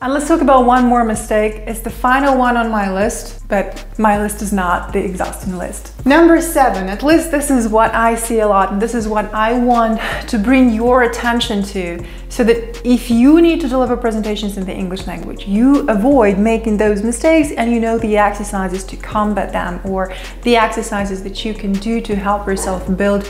And let's talk about one more mistake. It's the final one on my list, but my list is not the exhausting list. Number seven, at least this is what I see a lot, and this is what I want to bring your attention to, so that if you need to deliver presentations in the English language, you avoid making those mistakes and you know the exercises to combat them or the exercises that you can do to help yourself build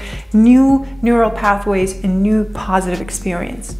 new neural pathways and new positive experience.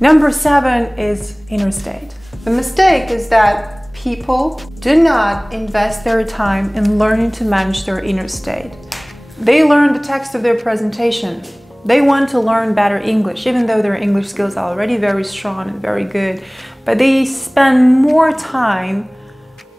Number seven is inner state. The mistake is that people do not invest their time in learning to manage their inner state. They learn the text of their presentation. They want to learn better English, even though their English skills are already very strong and very good. But they spend more time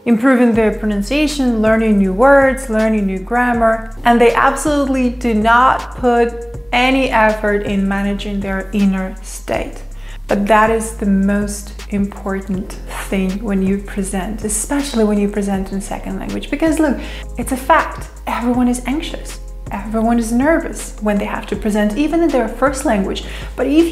improving their pronunciation, learning new words, learning new grammar, and they absolutely do not put any effort in managing their inner state. But that is the most important thing when you present, especially when you present in second language. Because look, it's a fact, everyone is anxious. Everyone is nervous when they have to present, even in their first language. But if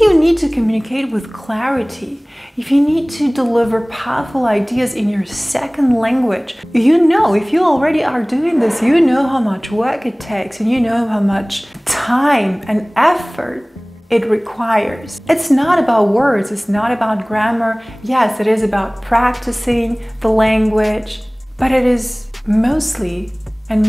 you need to communicate with clarity, if you need to deliver powerful ideas in your second language, you know, if you already are doing this, you know how much work it takes and you know how much time and effort it requires. It's not about words, it's not about grammar. Yes, it is about practicing the language, but it is mostly and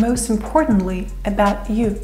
most importantly about you.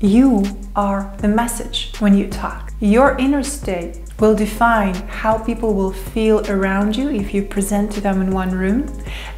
You are the message when you talk. Your inner state will define how people will feel around you if you present to them in one room.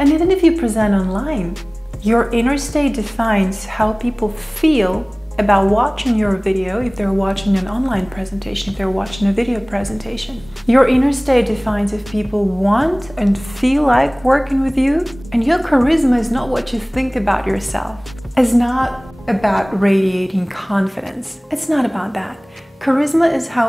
And even if you present online, your inner state defines how people feel about watching your video if they're watching an online presentation, if they're watching a video presentation. Your inner state defines if people want and feel like working with you, and your charisma is not what you think about yourself. It's not about radiating confidence. It's not about that. Charisma is how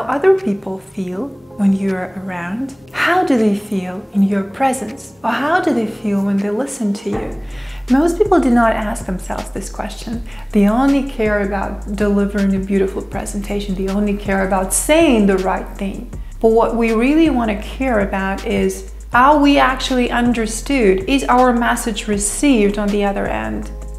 other people feel when you're around. How do they feel in your presence? Or how do they feel when they listen to you? Most people do not ask themselves this question. They only care about delivering a beautiful presentation. They only care about saying the right thing. But what we really want to care about is are we actually understood? Is our message received on the other end?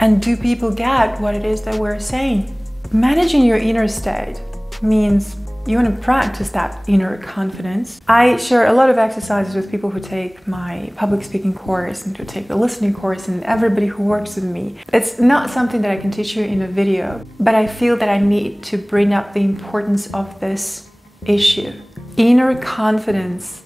And do people get what it is that we're saying? Managing your inner state means you want to practice that inner confidence. I share a lot of exercises with people who take my public speaking course and who take the listening course and everybody who works with me. It's not something that I can teach you in a video, but I feel that I need to bring up the importance of this issue. Inner confidence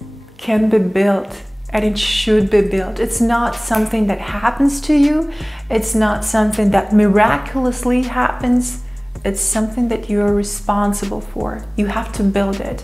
can be built and it should be built. It's not something that happens to you. It's not something that miraculously happens it's something that you are responsible for. You have to build it.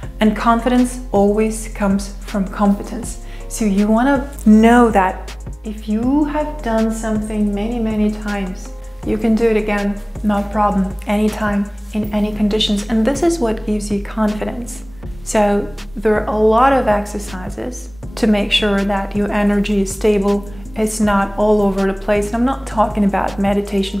And confidence always comes from competence. So you want to know that if you have done something many, many times, you can do it again, no problem, anytime, in any conditions. And this is what gives you confidence. So there are a lot of exercises to make sure that your energy is stable, it's not all over the place. And I'm not talking about meditation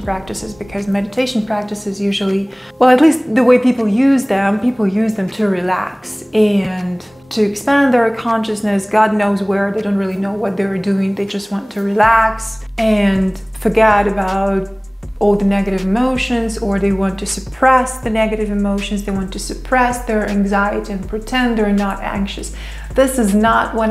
practices because meditation practices usually, well, at least the way people use them, people use them to relax and to expand their consciousness. God knows where. They don't really know what they're doing. They just want to relax and forget about all the negative emotions or they want to suppress the negative emotions, they want to suppress their anxiety and pretend they're not anxious. This is not what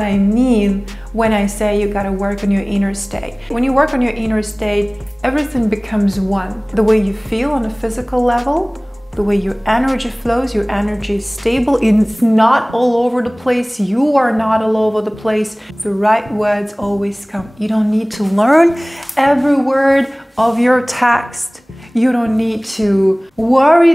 I mean when I say you gotta work on your inner state. When you work on your inner state, everything becomes one. The way you feel on a physical level, the way your energy flows, your energy is stable, it's not all over the place, you are not all over the place. The right words always come. You don't need to learn every word of your text. You don't need to worry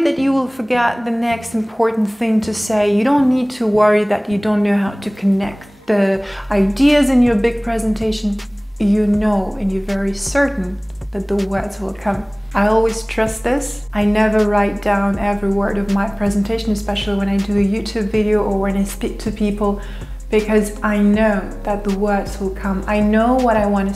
that you will forget the next important thing to say. You don't need to worry that you don't know how to connect the ideas in your big presentation. You know and you're very certain the words will come. I always trust this. I never write down every word of my presentation, especially when I do a YouTube video or when I speak to people because I know that the words will come. I know what I want to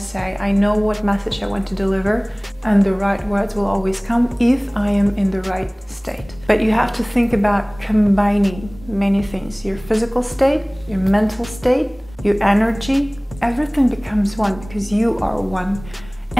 say. I know what message I want to deliver and the right words will always come if I am in the right state. But you have to think about combining many things, your physical state, your mental state, your energy, everything becomes one because you are one.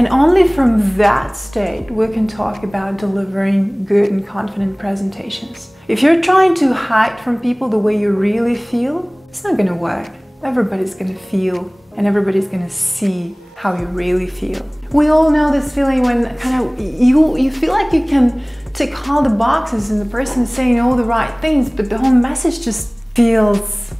And only from that state we can talk about delivering good and confident presentations. If you're trying to hide from people the way you really feel, it's not gonna work. Everybody's gonna feel and everybody's gonna see how you really feel. We all know this feeling when kind of you you feel like you can tick all the boxes and the person is saying all the right things, but the whole message just feels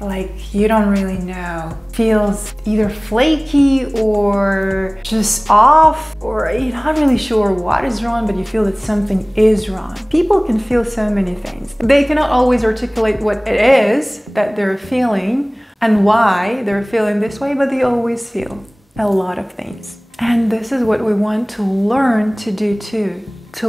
like you don't really know. Feels either flaky or just off, or you're not really sure what is wrong, but you feel that something is wrong. People can feel so many things. They cannot always articulate what it is that they're feeling and why they're feeling this way, but they always feel a lot of things. And this is what we want to learn to do too. To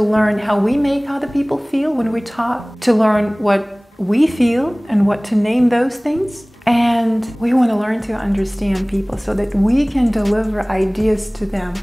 learn how we make other people feel when we talk, to learn what we feel and what to name those things. And we want to learn to understand people so that we can deliver ideas to them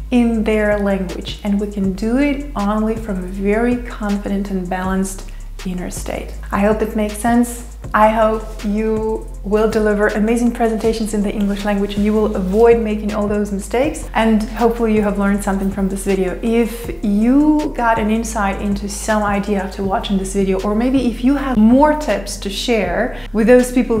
in their language. And we can do it only from a very confident and balanced inner state. I hope it makes sense. I hope you will deliver amazing presentations in the English language and you will avoid making all those mistakes and hopefully you have learned something from this video. If you got an insight into some idea after watching this video or maybe if you have more tips to share with those people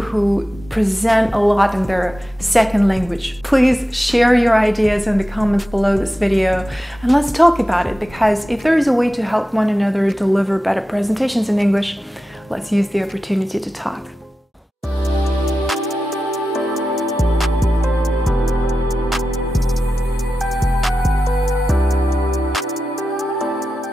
who present a lot in their second language, please share your ideas in the comments below this video and let's talk about it because if there is a way to help one another deliver better presentations in English, let's use the opportunity to talk.